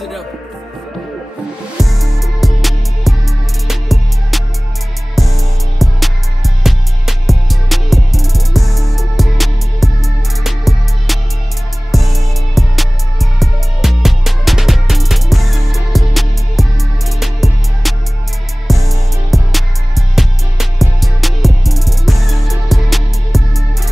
it up.